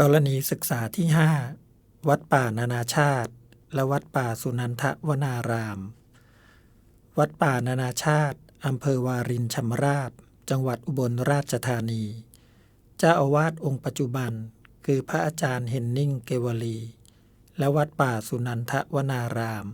กรณีศึกษาที่ 5 วัดป่านานาชาติ และวัดป่าสุนันทวนาราม วัดป่านานาชาติอำเภอวารินชำราบ จังหวัดอุบลราชธานี เจ้าอาวาสองค์ปัจจุบัน คือพระอาจารย์เฮนนิ่งเกวลี และวัดป่าสุนันทวนาราม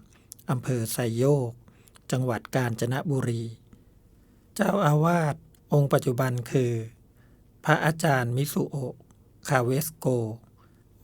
อำเภอไซโยก จังหวัดกาญจนบุรี เจ้าอาวาสองค์ปัจจุบันคือ พระอาจารย์มิสุโอะ คาเวสโก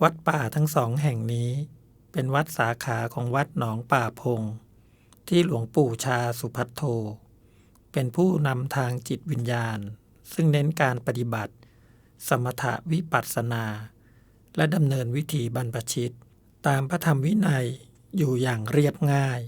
วัดป่าทั้งสองแห่งนี้ เป็นวัดสาขาของวัดหนองป่าพง ที่หลวงปู่ชาสุพัทโท เป็นผู้นำทางจิตวิญญาณ ซึ่งเน้นการปฏิบัติ สมถะวิปัสสนา และดำเนินวิธีบรรพชิต ตามพระธรรมวินัยอยู่อย่างเรียบง่าย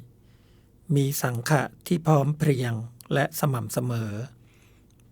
มีสังฆะที่พร้อมเพรียงและสม่ำเสมอ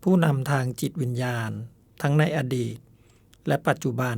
ผู้นำทางจิตวิญญาณ ทั้งในอดีต และปัจจุบัน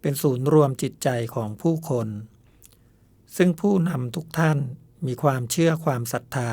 เป็นศูนย์รวมจิตใจของผู้คน ซึ่งผู้นำทุกท่านมีความเชื่อความศรัทธา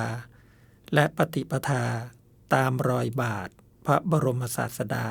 และปฏิปทาตามรอยบาทพระบรมศาสดา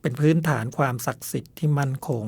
เป็นพื้นฐานความศักดิ์สิทธิ์ที่มั่นคง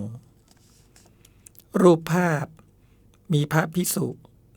รูปภาพ มีพระพิสุ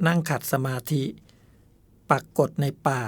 นั่งขัดสมาธิ ปักกดในป่า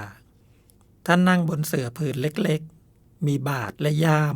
ท่านนั่งบนเสื่อผืนเล็กๆ มีบาทและย่าม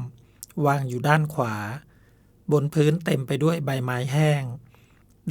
วางอยู่ด้านขวา บนพื้นเต็มไปด้วยใบไม้แห้ง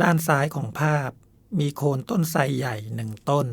ด้านซ้ายของภาพมีโคนต้นไทรใหญ่หนึ่งต้น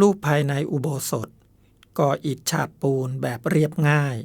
รูปภายในอุโบสถ ก่ออิฐฉาบปูนแบบเรียบง่าย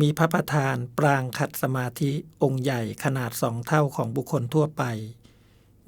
มีพระประธานปรางขัดสมาธิองค์ใหญ่ขนาดสองเท่าของบุคคลทั่วไป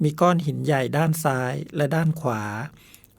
มีก้อนหินใหญ่ด้านซ้ายและด้านขวา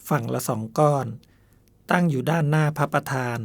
ฝั่งละสองก้อน ตั้งอยู่ด้านหน้าพระประธาน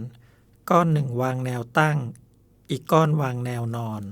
ก้อนหนึ่งวางแนวตั้ง อีกก้อนวางแนวนอน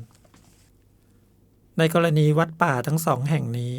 ในกรณีวัดป่าทั้งสองแห่งนี้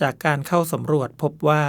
จากการเข้าสำรวจพบว่า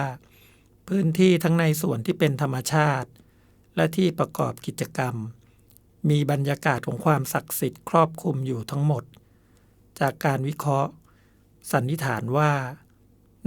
พื้นที่ทั้งในส่วนที่เป็นธรรมชาติ และที่ประกอบกิจกรรม มีบรรยากาศของความศักดิ์สิทธิ์ครอบคลุมอยู่ทั้งหมด จากการวิเคราะห์ สันนิษฐานว่า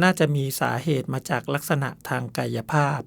น่าจะมีสาเหตุมาจากลักษณะทางกายภาพ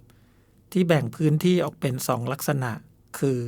ที่แบ่งพื้นที่ออกเป็นสองลักษณะ คือ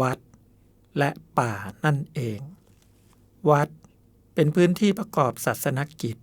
วัด และป่านั่นเอง วัดเป็นพื้นที่ประกอบศาสนกิจ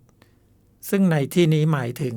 ซึ่งในที่นี้หมายถึง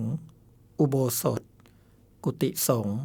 อุโบสถ กุฏิสงฆ์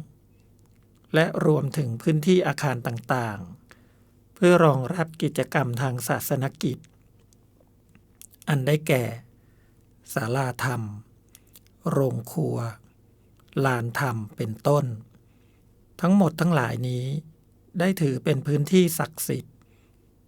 และรวมถึงพื้นที่อาคารต่างๆ เพื่อรองรับกิจกรรมทางศาสนกิจ อันได้แก่ศาลาธรรม โรงครัว ลานธรรมเป็นต้น ทั้งหมดทั้งหลายนี้ ได้ถือเป็นพื้นที่ศักดิ์สิทธิ์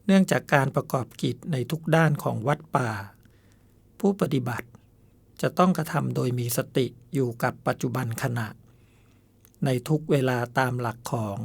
เนื่องจากการประกอบกิจในทุกด้านของวัดป่า ผู้ปฏิบัติจะต้องกระทำโดยมีสติอยู่กับปัจจุบันขณะ ในทุกเวลาตามหลักของ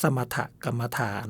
สมถกรรมฐาน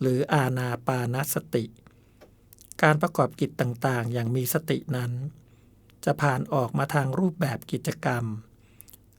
หรืออาณาปานสติ การประกอบกิจต่างๆ อย่างมีสตินั้น จะผ่านออกมาทางรูปแบบกิจกรรม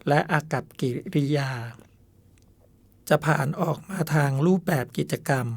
และอากับกิริยา จะผ่านออกมาทางรูปแบบกิจกรรม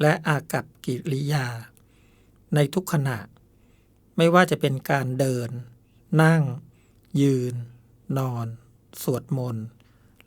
และอากับกิริยา ในทุกขณะ ไม่ว่าจะเป็นการเดิน นั่ง ยืน นอน สวดมนต์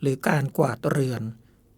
หรือการกวาดเรือน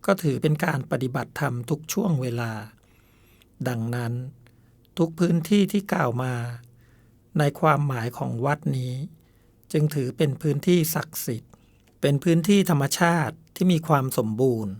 ก็ถือเป็นการปฏิบัติธรรมทุกช่วงเวลา ดังนั้น ทุกพื้นที่ที่กล่าวมา ในความหมายของวัดนี้ จึงถือเป็นพื้นที่ศักดิ์สิทธิ์ เป็นพื้นที่ธรรมชาติที่มีความสมบูรณ์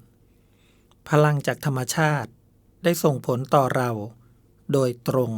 พลังจากธรรมชาติได้ส่งผลต่อเรา โดยตรง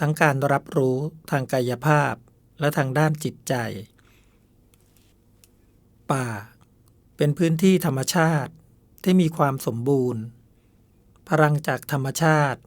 ทั้งการรับรู้ทางกายภาพและทางด้านจิตใจ ป่า เป็นพื้นที่ธรรมชาติที่มีความสมบูรณ์ พลังจากธรรมชาติ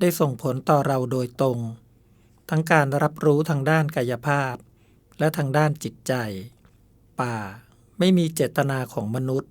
ได้ส่งผลต่อเราโดยตรง ทั้งการรับรู้ทางด้านกายภาพ และทางด้านจิตใจ ป่า ไม่มีเจตนาของมนุษย์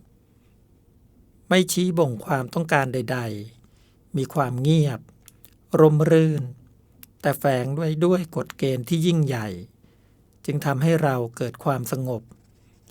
ไม่ชี้บ่งความต้องการใด ๆ มีความเงียบ ร่มรื่น แต่แฝงด้วยด้วยกฎเกณฑ์ที่ยิ่งใหญ่ จึงทำให้เราเกิดความสงบ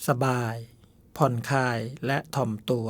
สบาย ผ่อนคลายและถ่อมตัว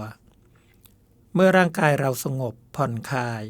เมื่อร่างกายเราสงบผ่อนคลาย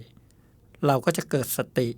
เราก็จะเกิดสติ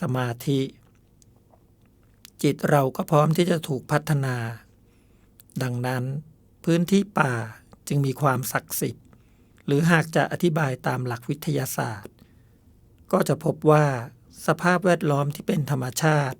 สมาธิ จิตเราก็พร้อมที่จะถูกพัฒนาดังนั้น พื้นที่ป่าจึงมีความศักดิ์สิทธิ์ หรือหากจะอธิบายตามหลักวิทยาศาสตร์ ก็จะพบว่าสภาพแวดล้อมที่เป็นธรรมชาติ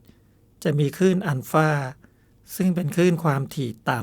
จะมีคลื่นอัลฟาซึ่งเป็นคลื่นความถี่ต่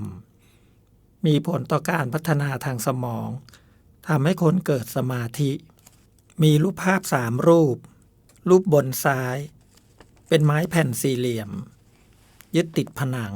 ำ มีผลต่อการพัฒนาทางสมองทำให้คนเกิดสมาธิ มีรูปภาพสามรูป รูปบนซ้าย เป็นไม้แผ่นสี่เหลี่ยม ยึดติดผนัง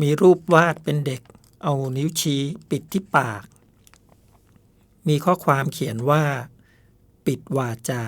มีรูปวาดเป็นเด็ก เอานิ้วชี้ปิดที่ปาก มีข้อความเขียนว่า ปิดวาจา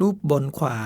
รูปบนขวา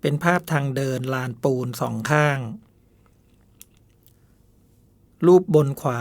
เป็นภาพทางเดินลานปูนสองข้าง รูปบนขวา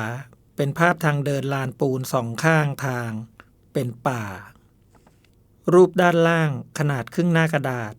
เป็นภาพทางเดินลานปูนสองข้างทาง เป็นป่า รูปด้านล่างขนาดครึ่งหน้ากระดาษ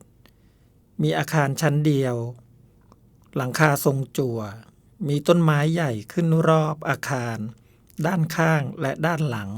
มีอาคารชั้นเดียว หลังคาทรงจั่ว มีต้นไม้ใหญ่ขึ้นรอบอาคาร ด้านข้างและด้านหลัง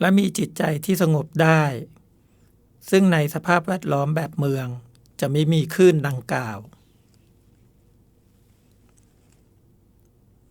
และมีจิตใจที่สงบได้ ซึ่งในสภาพแวดล้อมแบบเมืองจะไม่มีคลื่นดังกล่าว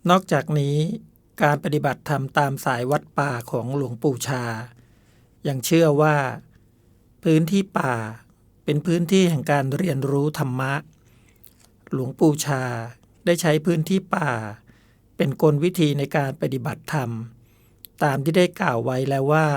นอกจากนี้การปฏิบัติธรรมตามสายวัดป่าของหลวงปู่ชา ยังเชื่อว่า พื้นที่ป่าเป็นพื้นที่แห่งการเรียนรู้ธรรมะ หลวงปู่ชา ได้ใช้พื้นที่ป่า เป็นกลวิธีในการปฏิบัติธรรม ตามที่ได้กล่าวไว้แล้วว่า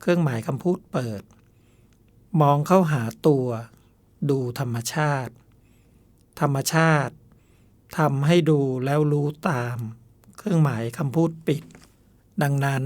เครื่องหมายคำพูดเปิด มองเข้าหาตัว ดูธรรมชาติ ธรรมชาติทำให้ดูแล้วรู้ตาม เครื่องหมายคำพูดปิด ดังนั้น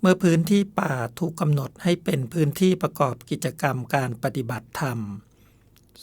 เมื่อพื้นที่ป่าถูกกำหนดให้เป็นพื้นที่ประกอบกิจกรรมการปฏิบัติธรรม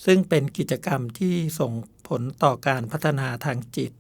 ซึ่งเป็นกิจกรรมที่ส่งผลต่อการพัฒนาทางจิต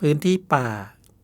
พื้นที่ป่า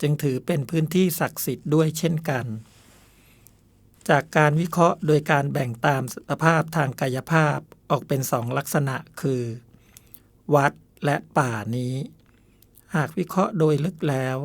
จึงถือเป็นพื้นที่ศักดิ์สิทธิ์ด้วยเช่นกัน จากการวิเคราะห์โดยการแบ่งตามสภาพทางกายภาพออกเป็นสองลักษณะคือ วัดและป่านี้ หากวิเคราะห์โดยลึกแล้ว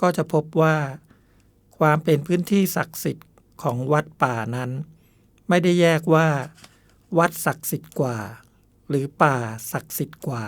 ก็จะพบว่า ความเป็นพื้นที่ศักดิ์สิทธิ์ของวัดป่านั้น ไม่ได้แยกว่า วัดศักดิ์สิทธิ์กว่า หรือป่าศักดิ์สิทธิ์กว่า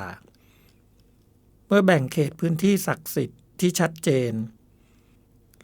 เมื่อแบ่งเขตพื้นที่ศักดิ์สิทธิ์ที่ชัดเจน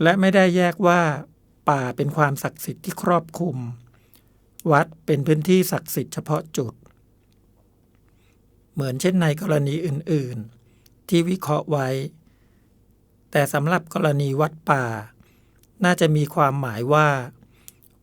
และไม่ได้แยกว่า ป่าเป็นความศักดิ์สิทธิ์ที่ครอบคลุม วัดเป็นพื้นที่ศักดิ์สิทธิ์เฉพาะจุด เหมือนเช่นในกรณีอื่น ๆ ที่วิเคราะห์ไว้ แต่สำหรับกรณีวัดป่า น่าจะมีความหมายว่า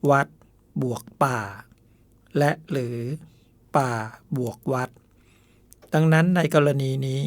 วัด บวกป่า และหรือ ป่าบวกวัด ดังนั้นในกรณีนี้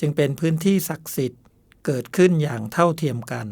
จึงเป็นพื้นที่ศักดิ์สิทธิ์เกิดขึ้นอย่างเท่าเทียมกัน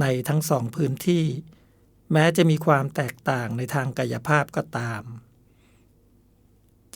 ในทั้งสองพื้นที่ แม้จะมีความแตกต่างในทางกายภาพก็ตาม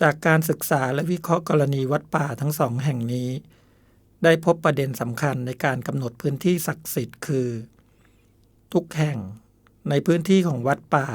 จากการศึกษาและวิเคราะห์กรณีวัดป่าทั้งสองแห่งนี้ ได้พบประเด็นสำคัญในการกำหนดพื้นที่ศักดิ์สิทธิ์คือ ทุกแห่งในพื้นที่ของวัดป่า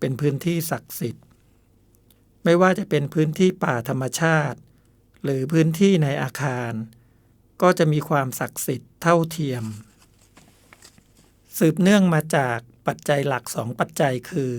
เป็นพื้นที่ศักดิ์สิทธิ์ ไม่ว่าจะเป็นพื้นที่ป่าธรรมชาติ หรือพื้นที่ในอาคาร ก็จะมีความศักดิ์สิทธิ์เท่าเทียม สืบเนื่องมาจากปัจจัยหลักสองปัจจัยคือ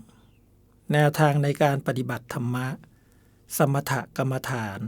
1. แนวทางในการปฏิบัติธรรมะ สมถกรรมฐาน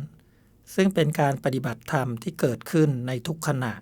ซึ่งเป็นการปฏิบัติธรรมที่เกิดขึ้นในทุกขณะ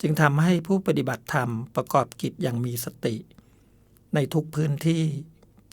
จึงทำให้ผู้ปฏิบัติธรรมประกอบกิจอย่างมีสติ ในทุกพื้นที่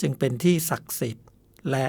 จึงเป็นที่ศักดิ์สิทธิ์และ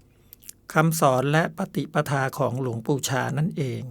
2. คำสอนและปฏิปทาของหลวงปู่ชานั่นเอง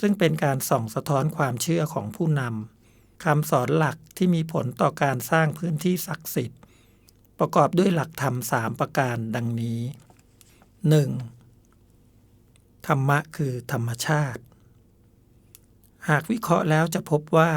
ซึ่งเป็นการส่องสะท้อนความเชื่อของผู้นำคำสอนหลักที่มีผลต่อการสร้างพื้นที่ศักดิ์สิทธิ์ ประกอบด้วยหลักธรรมสามประการดังนี้ 1. ธรรมะคือธรรมชาติ หากวิเคราะห์แล้วจะพบว่า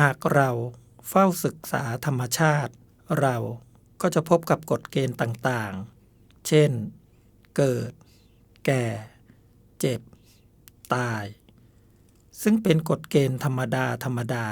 หากเราเฝ้าศึกษาธรรมชาติ เราก็จะพบกับกฎเกณฑ์ต่างๆ เช่น เกิด แก่ เจ็บ ตาย ซึ่งเป็นกฎเกณฑ์ธรรมดาธรรมดา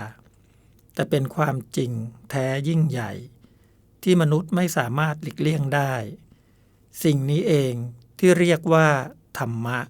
แต่เป็นความจริงแท้ยิ่งใหญ่ ที่มนุษย์ไม่สามารถหลีกเลี่ยงได้ สิ่งนี้เองที่เรียกว่า ธรรมะ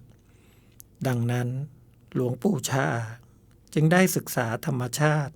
ดังนั้น หลวงปู่ชา จึงได้ศึกษาธรรมชาติ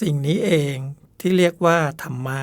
สิ่งนี้เอง ที่เรียกว่าธรรมะ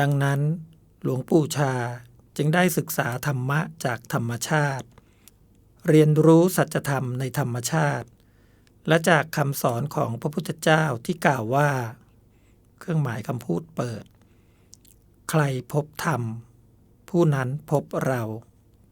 ดังนั้น หลวงปู่ชาจึงได้ศึกษาธรรมะจากธรรมชาติ เรียนรู้สัจธรรมในธรรมชาติ และจากคำสอนของพระพุทธเจ้าที่กล่าวว่า เครื่องหมายคำพูดเปิด ใครพบธรรม ผู้นั้นพบเรา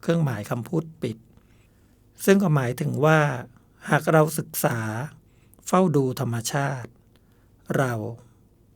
เครื่องหมายคำพูดปิด ซึ่งก็หมายถึงว่า หากเราศึกษา เฝ้าดูธรรมชาติ เรา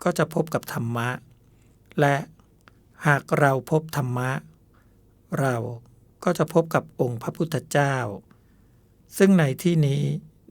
ก็จะพบกับธรรมะ และหากเราพบธรรมะ เราก็จะพบกับองค์พระพุทธเจ้า ซึ่งในที่นี้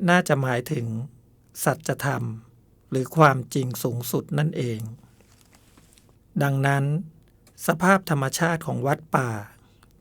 น่าจะหมายถึง สัจธรรม หรือความจริงสูงสุดนั่นเอง ดังนั้น สภาพธรรมชาติของวัดป่า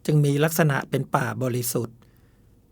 จึงมีลักษณะเป็นป่าบริสุทธิ์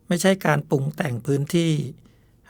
ไม่ใช่การปรุงแต่งพื้นที่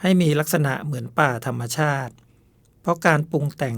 ให้มีลักษณะเหมือนป่าธรรมชาติ เพราะการปรุงแต่ง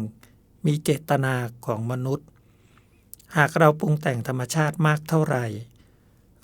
มีเจตนาของมนุษย์ หากเราปรุงแต่งธรรมชาติมากเท่าไหร่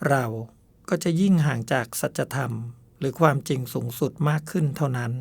เราก็จะยิ่งห่างจากสัจธรรมหรือความจริงสูงสุดมากขึ้นเท่านั้น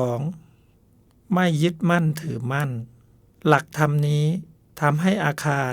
2. ไม่ยึดมั่นถือมั่น หลักธรรมนี้ทำให้อาคาร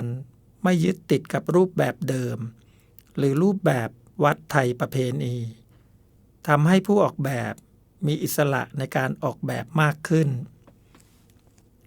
ไม่ยึดติดกับรูปแบบเดิม หรือรูปแบบวัดไทยประเพณีทำให้ผู้ออกแบบ มีอิสระในการออกแบบมากขึ้น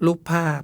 รูปภาพ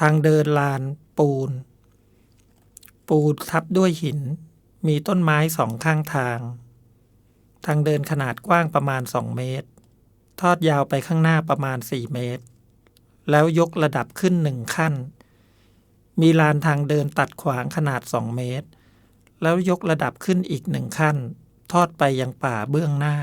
ทางเดินลานปูน ปูนทับด้วยหิน มีต้นไม้สองข้างทาง ทางเดินขนาดกว้างประมาณ 2 เมตร ทอดยาวไปข้างหน้าประมาณ 4 เมตร แล้วยกระดับขึ้นหนึ่งขั้น มีลานทางเดินตัดขวางขนาด 2 เมตร แล้วยกระดับขึ้นอีกหนึ่งขั้น ทอดไปยังป่าเบื้องหน้า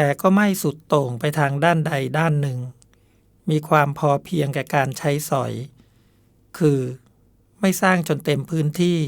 แต่ก็ไม่สุดโต่งไปทางด้านใดด้านหนึ่ง มีความพอเพียงแก่การใช้สอย คือไม่สร้างจนเต็มพื้นที่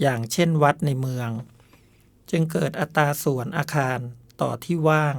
อย่างเช่นวัดในเมือง จึงเกิดอัตราส่วนอาคารต่อที่ว่าง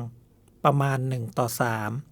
ประมาณ1ต่อ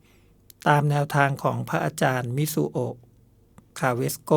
3ตามแนวทางของพระอาจารย์มิสุโอะคาเวสโก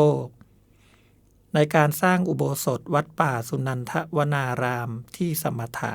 ในการสร้างอุโบสถวัดป่าสุนันทวนารามที่สมถะ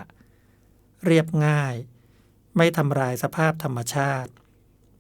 เรียบง่าย ไม่ทำลายสภาพธรรมชาติ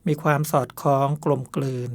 มีความสอดคล้องกลมกลืน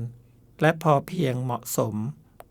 และพอเพียงเหมาะสม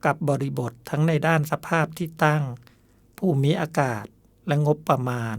กับบริบททั้งในด้านสภาพที่ตั้ง ภูมิอากาศและงบประมาณ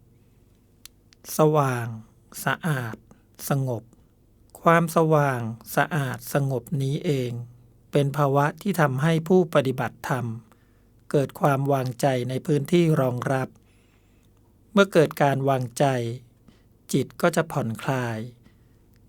3. สว่าง สะอาด สงบ ความสว่างสะอาดสงบนี้เอง เป็นภาวะที่ทำให้ผู้ปฏิบัติธรรม เกิดความวางใจในพื้นที่รองรับ เมื่อเกิดการวางใจ จิตก็จะผ่อนคลาย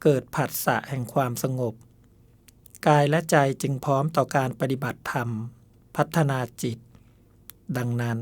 เกิดผัสสะแห่งความสงบ กายและใจจึงพร้อมต่อการปฏิบัติธรรม พัฒนาจิต ดังนั้น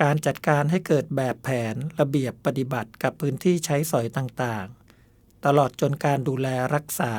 การจัดการให้เกิดแบบแผนระเบียบปฏิบัติกับพื้นที่ใช้สอยต่างๆ ตลอดจนการดูแลรักษา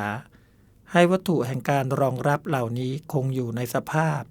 ให้วัตถุแห่งการรองรับเหล่านี้คงอยู่ในสภาพ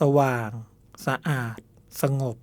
สว่าง สะอาด สงบ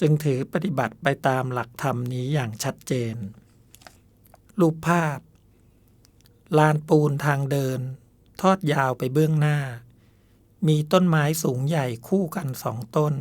จึงถือปฏิบัติไปตามหลักธรรมนี้อย่างชัดเจน รูปภาพ ลานปูนทางเดิน ทอดยาวไปเบื้องหน้า มีต้นไม้สูงใหญ่คู่กันสองต้น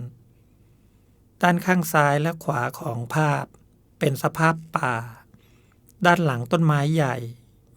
ด้านข้างซ้ายและขวาของภาพ เป็นสภาพป่า ด้านหลังต้นไม้ใหญ่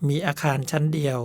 มีอาคารชั้นเดียว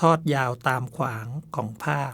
ทอดยาวตามขวางของภาพ